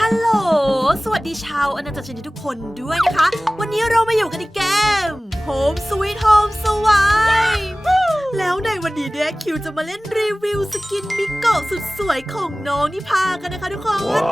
ฮัลโหล สวัสดีชาวอนาจักรชนทุกคนด้วยนะคะ วันนี้เรามาอยู่กันในเกม Home Sweet Home สวาย แล้วในวันนี้เนี่ยคิวจะมาเล่นรีวิวสกินมิโกะสุดสวยของน้องนิพากันนะคะทุกคน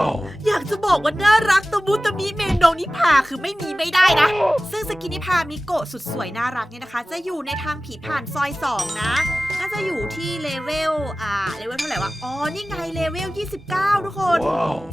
อยากจะบอกว่าน่ารักตะมุตะมิเมนน้องนิพาคือไม่มีไม่ได้นะ ซึ่งสกินนิพามิโกะสุดสวยน่ารักเนี่ยนะคะ จะอยู่ในทางผีผ่านซอย 2 นะน่าจะอยู่ที่เลเวลอ่าเลเวลเท่าไหร่วะอ๋อนี่ไงเลเวล 29 ทุกคน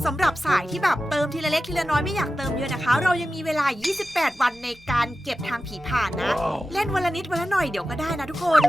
สำหรับสายที่แบบเติมทีละเล็กทีละน้อยไม่อยากเติมเยอะนะคะ เรายังมีเวลา 28 วันในการเก็บทางผีผ่านนะเล่นวันละนิดวันละหน่อยเดี๋ยวก็ได้นะทุกคน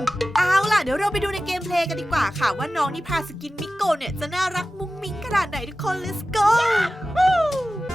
เอาล่ะ เดี๋ยวเราไปดูในเกมเพลย์กันดีกว่าค่ะ ว่าน้องนิพาสกินมิโกะเนี่ย จะน่ารักมุ้งมิ้งขนาดไหนทุกคน let's go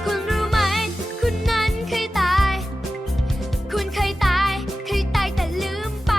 คุณรู้ไหม คุณนั้นเคยตาย คุณเคยตาย เคยตายแต่ลืมไป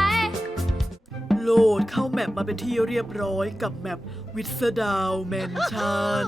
โหลดเข้าแมปมาเป็นที่เรียบร้อยกับแมปวิสดาวแมนชั่น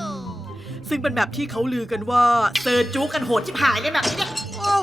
ซึ่งเป็นแมปที่เขาลือกันว่าเซอร์จุกกันโหดชิบหายเนี่ยแบบนี้เนี่ย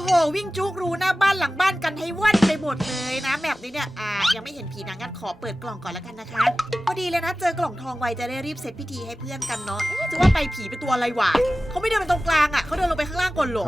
โอ้โห วิ่งจุกรูหน้าบ้านหลังบ้านกันให้ว่อนไปหมดเลยนะแมปนี้เนี่ยอ่ายังไม่เห็นผีนะงั้นขอเปิดกล่องก่อนแล้วกันนะคะ พอดีเลยนะเจอกล่องทองไวจะได้รีบเซตพิธีให้เพื่อนกันเนาะเอ๊ะจะว่าไปผีเป็นตัวอะไรวะเขาไม่เดินไปตรงกลางอะเขาเดินลงไปข้างล่างก่อนเหรอ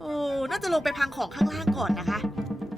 โอ้น่าจะลงไปพังของข้างล่างก่อนนะคะ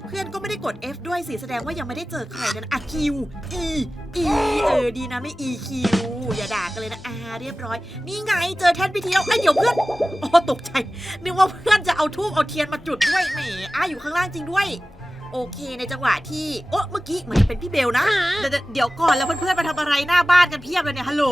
เพื่อนก็ไม่ได้กด F ด้วยสิ แสดงว่ายังไม่ได้เจอใครกันนะอะ Q E E เออดีนะไม่ E Q อย่าด่ากันเลยนะอ่าเรียบร้อย นี่ไงเจอแท่นพิธีแล้วไอ้ยเดี๋ยวเพื่อนโอ้ตกใจ นึกว่าเพื่อนจะเอาทูบเอาเทียนมาจุดด้วยแหมอ่าอยู่ข้างล่างจริงด้วย โอเคในจังหวะที่ โอ้เมื่อกี้เหมือนจะเป็นพี่เบลนะเดี๋ยวเดี๋ยวก่อนแล้วเพื่อนๆมาทำอะไรหน้าบ้านกันเพียบเลยเนี่ยฮัลโหล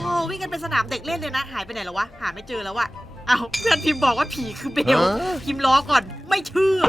โอ้วิ่งกันเป็นสนามเด็กเล่นเลยนะหายไปไหนแล้ววะหาไม่เจอแล้วอะเอาเพื่อนพิมพ์บอกว่าผีคือเบลพิมพ์ล้อก่อนไม่เชื่อ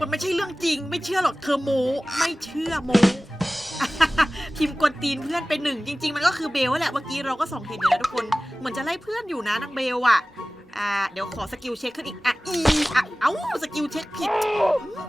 มันไม่ใช่เรื่องจริง ไม่เชื่อหรอกเธอโมไม่เชื่อโมพิมกวนตีนเพื่อนไปหนึ่งจริง ๆ มันก็คือเบลแหละเมื่อกี้เราก็ส่องเห็นอยู่แล้วทุกคนเหมือนจะไล่เพื่อนอยู่นะนางเบลอะอ่าเดี๋ยวขอสกิลเช็คขึ้นอีกอะอีอะเอ้าสกิลเช็คผิด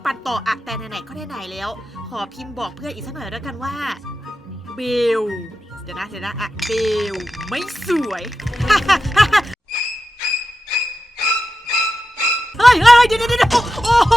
ปันต่ออะแต่ไหนๆก็ไหนๆแล้ว ขอพิมพ์บอกเพื่อนอีกสักหน่อยแล้วกันว่าเบลเดี๋ยวนะเดี๋ยวนะอะเบลไม่สวยเฮ้ยเฮ้ยเดี๋ยวเดี๋ยวเดี๋ยวโอ้โห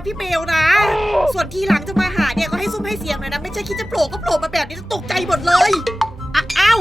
นะพี่เบลนะ ส่วนทีหลังจะมาหาเนี่ยก็ให้ซุ้มให้เสียงหน่อยนะ ไม่ใช่คิดจะโผล่ก็โผล่มาแบบนี้จะตกใจหมดเลยอะอ้าว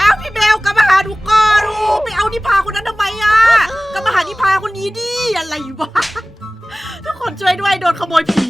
อ้าวพี่เบลกลับมาหาดูก่อนโอ้ไปเอานิพาคนนั้นทำไมอะกลับมาหานิพาคนนี้ดิอะไรวะทุกคนช่วยด้วยโดนขโมยผี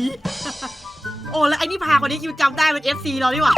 โอ้แล้วไอ้นิพาคนนี้คิวจำได้เป็น FC เราดีกว่า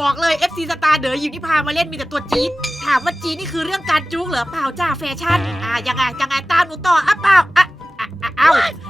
บอกเลย FC สตาร์เด๋ออยู่นิพามาเล่นมีแต่ตัวจี๊ดถามว่าจี๊ดนี่คือเรื่องการจุกเหรอเปล่าจ้าแฟชั่นอ่ายังไงยังไงตามหนูต่ออะเปล่าอะอะอะเอ้าอะไรอะ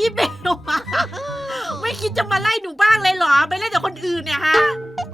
พี่เบลไม่คิดจะมาไล่หนูบ้างเลยเหรอไปเล่นแต่คนอื่นเนี่ยฮะ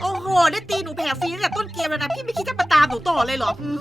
โอ้โห ได้ตีหนูแผ่ฟรีตั้งแต่ต้นเกมแล้วนะ พี่ไม่คิดจะมาตามหนูต่อเลยเหรออืม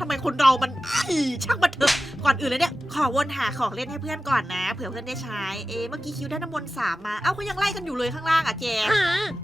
ทำไมคนเรามันอีช่างมันเถอะก่อนอื่นเลยเนี่ย ขอวนหาของเล่นให้เพื่อนก่อนนะ เผื่อเพื่อนได้ใช้ เอะเมื่อกี้คิวได้น้ำมนต์สามมา เอ้าเขายังไล่กันอยู่เลยข้างล่างอะแก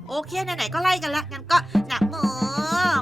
โอเคไหนๆก็ไล่กันละงั้นก็หนักโม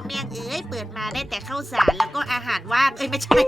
เมียงเอ้ยเปิดมาได้แต่ข้าวสารแล้วก็อาหารว่างเอ้ยไม่ใช่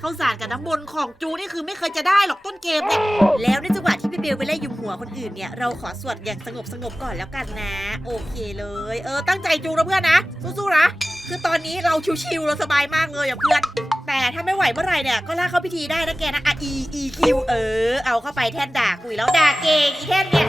ข้าวสารกับน้ำมนต์ของจูนี่คือไม่เคยจะได้หรอกต้นเกมเนี่ยแล้วในจังหวะที่พี่เบลไปไล่ยุมหัวคนอื่นเนี่ยเราขอสวดอย่างสงบสงบก่อนแล้วกันนะ โอเคเลย เออตั้งใจจูนะเพื่อนนะสู้ๆนะ คือตอนนี้เราชิวๆเราสบายมากเลยอะเพื่อน แต่ถ้าไม่ไหวเมื่อไหร่เนี่ยก็ลากเข้าพิธีได้นะแกนะอะ E E Q เออ เอาเข้าไปแท่นด่าคุยแล้วด่าเก่งอีแท่นเนี่ย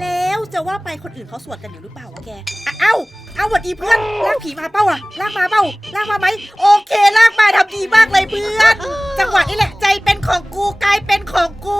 แล้วจะว่าไปคนอื่นเขาสวดกันอยู่หรือเปล่าวะแกอะเอ้าเอาหวัดดีเพื่อนลากผีมาเป้าอะลากมาเป้าลากมาไหมโอเคลากมาทำดีมากเลยเพื่อนจังหวะนี้แหละใจเป็นของกูกลายเป็นของกู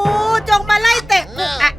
จงมาไล่เตะกูอะ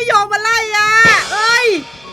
ไม่ยอมมาไล่อะเอ้ย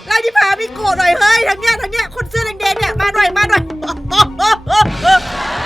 ไล่ที่พาพี่โกรธหน่อยเฮ้ยทางเนี้ยทางเนี้ยคนเสื้อแดงๆเนี่ยมาหน่อยมาหน่อย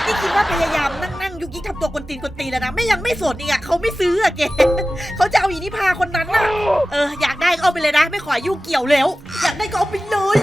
นี่คิดว่าพยายามนั่งนั่งยุกยิกทำตัวกวนตีนกวนตีนแล้วนะไม่ยังไม่สนอีกอะเขาไม่ซื้ออะเกเขาจะเอาอีนิพาคนนั้นน่ะเอออยากได้ก็เอาไปเลยนะ ไม่ขอยุ่งเกี่ยวแล้ว อยากได้ก็เอาไปเลย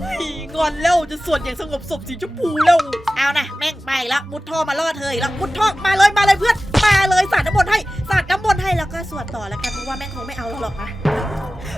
เฮ้ยงอนแล้วจะสวดอย่างสงบศพสีชมพูแล้วเอานะแม่งไปละมุดท่อมาล่อเธออีกแล้วมุดท่อมาเลยมาเลยเพื่อนมาเลยสาดน้ำมนต์ให้สาด น้ำมนต์ให้แล้วก็สวดต่อแล้วกันเพราะว่าแม่งคงไม่เอาเราหรอกนะ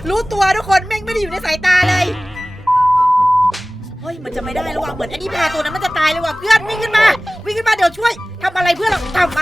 รู้ตัวทุกคนแม่งไม่ได้อยู่ในสายตาเลย เฮ้ยมันจะไม่ได้แล้วว่ะเหมือนไอ้นี่แพรตัวนั้นมันจะตายเลยว่ะเพื่อนวิ่งขึ้นมา วิ่งขึ้นมาเดี๋ยวช่วยทำอะไรเพื่อนเราทำอะไร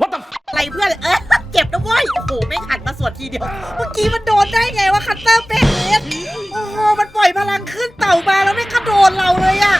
What the f- อะไรเพื่อนเออเจ็บนะเว้ยโอ้โหไม่งหันมาสวดทีเดียว เมื่อกี้มันโดนได้ไงวะคัตเตอร์เป็ดเล็โอ้โหมันปล่อยพลังขึ้นเต่ามาแล้วไม่งกระโดดเราเลยอะ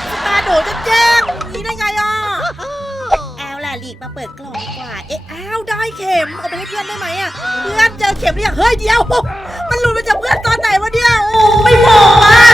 มาเปิดกล่องดีกว่า เอ๊ะ อ้าว ได้เข็ม เอาไปให้เพื่อนได้ไหมอะเพื่อนเจอเข็มหรือยัง เฮ้ยเดียว มันหลุดมาจากเพื่อนตอนไหนวะเนี่ย โอ้ไม่บอกอะ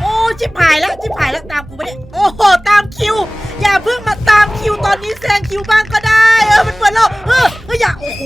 โอ้ ชิบหายแล้วชิบหายแล้วตามกูไม่ได้โอ้โห ตามคิว อย่าเพิ่งมาตามคิวตอนนี้แซงคิวบ้างก็ได้ เออ มันเปิดแล้วเออเอออย่า โอ้โห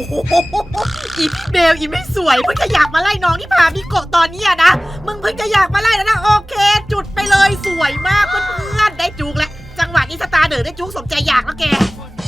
อีพี่เบลอีไม่สวยเพิ่งจะอยากมาไล่น้องที่พาพี่โกะตอนนี้อะนะ มึงเพิ่งจะอยากมาไล่แล้วนะ โอเค จุดไปเลยสวยมากเพื่อนๆได้จุกแล้วจังหวะนี้สตาร์เดอร์ได้จุกสมใจอยากแล้วแก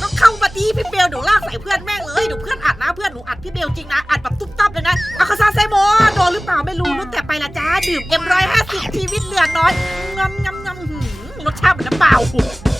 ต้องเข้ามาดีพี่เบลเดี๋ยวลากใส่เพื่อนแม่งเลยเดี๋ยวเพื่อนอัดนะเพื่อนหนูอัดพี่เบลจริงนะอัดแบบตุ๊บตับเลยนะอาคาซาไซโมโดนหรือเปล่าไม่รู้นู้แต่ไปละจ้าดื่มเอ็มร้อยห้าสิบชีวิตเหลือน้อยงำงำงำหืมรสชาติเหมือนน้ำเปล่า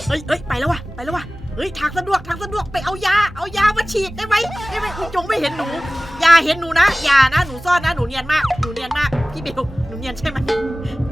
เฮ้ยเฮ้ยไปแล้ววะไปแล้ววะเฮ้ยทางสะดวกทางสะดวกไปเอายาเอายามาฉีดได้ไหมได้ไหมอุจงไม่เห็นหนูยาเห็นหนูนะยานะหนูซ่อนนะหนูเนียนมากหนูเนียนมากพี่เบลหนูเนียนใช่ไหม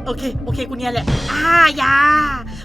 โอเค โอเคกูเนียนแหละ อ่ายา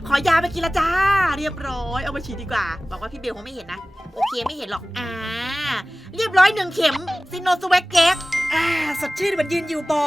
ขอยาไปกินละจ้า เรียบร้อย เอามาฉีดดีกว่า บอกว่าพี่เบลคงไม่เห็นนะ โอเคไม่เห็นหรอก อ่า เรียบร้อยหนึ่งเข็มซิโนสเวกเก๊กอ่า สดชื่นมันยืนอยู่บอ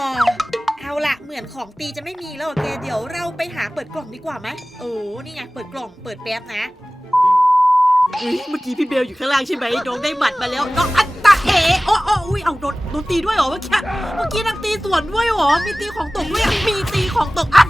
เอาละเหมือนของตีจะไม่มีแล้วโอเค เดี๋ยวเราไปหาเปิดกล่องดีกว่าไหมโอ้นี่ไง เปิดกล่อง เปิดแป๊บนะ อุ๊ยเมื่อกี้พี่เบลอยู่ข้างล่างใช่ไหมน้องได้บัตรมาแล้วน้องอัตตาเอโอ้โอ้อุ้ยเอาโดนโดนตีด้วยเหรอเมื่อกี้เมื่อกี้นางตีสวนด้วยเหรอมีตีของตกด้วยอะมีตีของตกอะ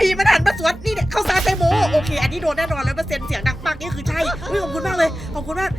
ปีมันหันมาสวนนี่เนี่ยเข้าซาไซโมโอเค อันนี้โดนแน่นอนแล้วเปอร์เซ็นต์เสียงดังปักนี่คือใช่อุ้ยขอบคุณมากเลยขอบคุณมาก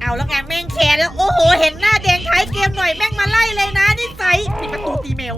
เอาแล้วไงแม่งแคนแล้วโอ้โหเห็นหน้าแดงท้ายเกมหน่อยแม่งมาไล่เลยนะนี่ใสปิดประตูตีเมล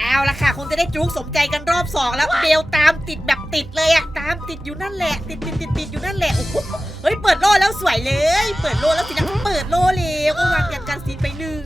เอาละค่ะคงจะได้จุกสมใจกันรอบสองแล้วเบลตามติดแบบติดเลยอะตามติดอยู่นั่นแหละ ติดติดติดติดอยู่นั่นแหละโอ้โหเฮ้ยเปิดโล่แล้วสวยเลย เปิดโล่แล้วสินะเปิดโล่เลยก็วางยันกันซีนไปหนึ่ง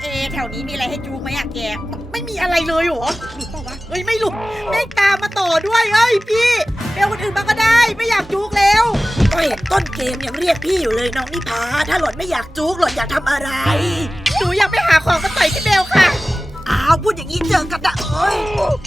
เอแถวนี้มีอะไรให้จูงไหมอะแกไม่มีอะไรเลยเหรอหลุดเปล่าวะเฮ้ยไม่หลุดแม่งตามมาต่อด้วยเฮ้ยพี่เบลคนอื่นมาก็ได้ไม่อยากจูกแล้วก็เห็นต้นเกมยังเรียกพี่อยู่เลยน้องนิพาถ้าหล่อนไม่อยากจูกหล่อนอยากทำอะไรหนูอยากไปหาของมาต่อยพี่เบลค่ะาวพูดอย่างนี้เจอกันนะเอ้ย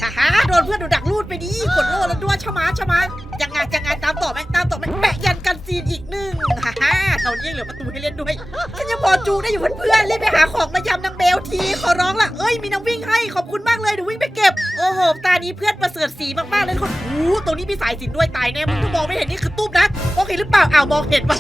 ฮ่าฮ่าโดนเพื่อนโดนดักลูดไปดิกดโล่แล้วด้วยชะมาชะมายังไงยังไงตามต่อไหมตามต่อไหมแปะยันกันซีนอีกหนึ่งฮ่าฮ่าเราเนี่ยเหลือประตูให้เล่นด้วยฉันยังพอจูได้อยู่เพื่อนๆรีบไปหาของมายำนางเบลทีขอร้องละเอ้ยมีน้ำวิ่งให้ขอบคุณมากเลยเดี๋ยววิ่งไปเก็บโอ้โหตานี้เพื่อนประเสริฐสีมากๆเลยคนโอ้ตรงนี้มีสายสินด้วยตายแน่มึงมองไม่เห็นนี่คือตุ้มนะมองเห็นหรือเปล่าอ้าวมองเห็นว่ะ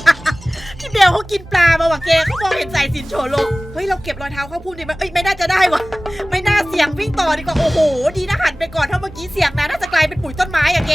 พี่เบลเขากินปลามาว่ะแกเขามองเห็นสายสินโฉลงเฮ้ยเราเก็บรอยเท้าเข้าพุ่มดีไหมเอ้ยไม่น่าจะได้ว่ะ ไม่น่าเสี่ยงวิ่งต่อดีกว่าโอ้โห ดีนะหันไปก่อนถ้าเมื่อกี้เสี่ยงนะน่าจะกลายเป็นปุ๋ยต้นไม้อะแก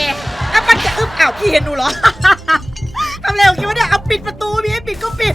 อะมันจะอึ้บอ้าวพี่เห็นหนูเหรอทำเร็วคิดว่าเนี่ยเอาปิดประตูมีให้ปิดก็ปิด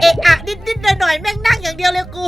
เอะอะนิดนิดหน่อยหน่อยๆแม่งนั่งอย่างเดียวเลยกู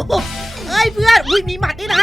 อ้ยเพื่อนอุ้ยมีหมัดนี่นะ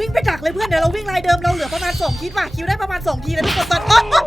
วิ่งไปดักเลยเพื่อนเดี๋ยวเราวิ่งลายเดิมเราเหลือประมาณสองคิดว่ะคิวได้ประมาณสองทีแล้วทุกคนตอนโอ๊ะโอ๊ะ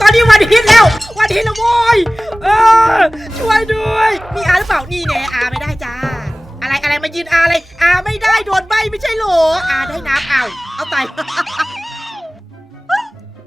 ตอนนี้วันฮิตแล้ววันฮิตแล้วโว้ยเออช่วยด้วยมีอาหรือเปล่านี่แน่อาไม่ได้จ้าอะไรอะไรมายืนอาอะไรอาไม่ได้โดนใบไม่ใช่เหรออาได้น้ำเอาเอาตาย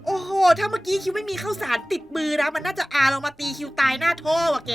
โอ้โหถ้าเมื่อกี้คิวไม่มีข้าวสารติดมือนะมันน่าจะอาลงมาตีคิวตายหน้าท่อว่ะแก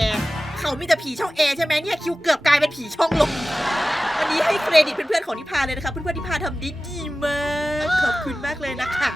เขามีแต่ผีช่องเอใช่ไหมเนี่ยคิวเกือบกลายเป็นผีช่องลมวันนี้ให้เครดิตเพื่อนๆของนิพาเลยนะคะเพื่อนๆนิพาทำดีดีมากขอบคุณมากเลยนะคะ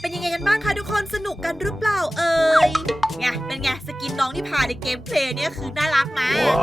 เป็นยังไงกันบ้างคะทุกคนสนุกกันหรือเปล่าเอ่ยไงเป็นไงสกินน้องนิพาในเกมเพลย์เนี่ยคือน่ารักมาก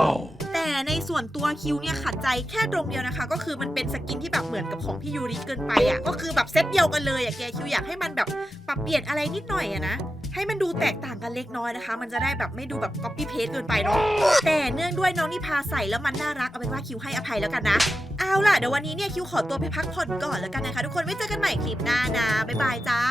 แต่ในส่วนตัวคิวเนี่ยขัดใจแค่ตรงเดียวนะคะ ก็คือมันเป็นสกินที่แบบเหมือนกับของพี่ยูริเกินไปอะก็คือแบบเซตเดียวกันเลยอะแกคิวอยากให้มันแบบปรับเปลี่ยนอะไรนิดหน่อยอะนะ ให้มันดูแตกต่างกันเล็กน้อยนะคะ มันจะได้แบบไม่ดูแบบก๊อปปี้เพจเกินไปเนาะแต่เนื่องด้วยน้องนิพาใส่แล้วมันน่ารักเอาเป็นว่าคิวให้อภัยแล้วกันนะ เอาล่ะเดี๋ยววันนี้เนี่ยคิวขอตัวไปพักผ่อนก่อนแล้วกันนะคะ ทุกคนไว้เจอกันใหม่คลิปหน้านะบ๊ายบายจ้า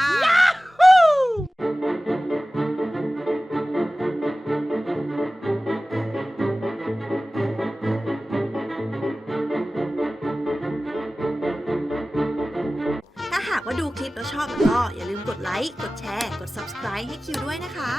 ว่าดูคลิปแล้วชอบแล้วก็อย่าลืมกดไลค์ กดแชร์ กด subscribe ให้คิวด้วยนะคะ